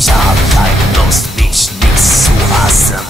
Ich habe keine Lust, mich nichts zu hassen.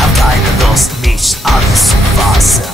Hab keine Lust, mich anzufassen.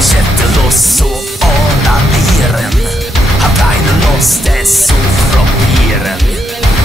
Ich hätte Lust zu onanieren. Hab keine Lust, es zu probieren.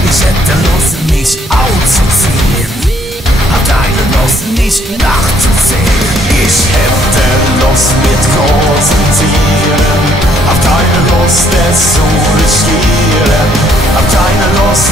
Ich hätte Lust, mich auszuziehen. Hab keine Lust, nicht nachzusehen. Ich hätte Lust mit großen Tieren. Hab keine Lust, es zu riskieren. Hab keine Lust,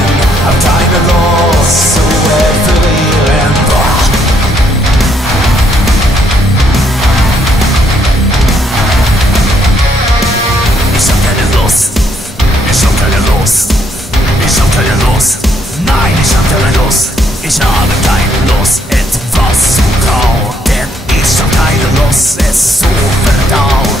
muss etwas kauen, denn ich hab keine Lust, es zu verdauen.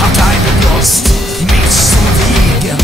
Hab keine Lust, mich zu wiegen,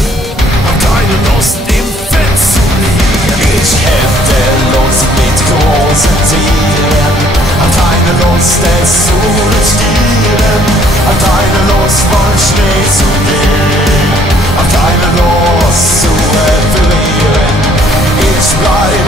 hab keine Lust, im Fett zu liegen. Ich hätte Lust mit großen Tieren, hab keine Lust, es zu riskieren, hab keine Lust, von Schnee zu gehen, hab keine Lust zu verlieren. Ich bleibe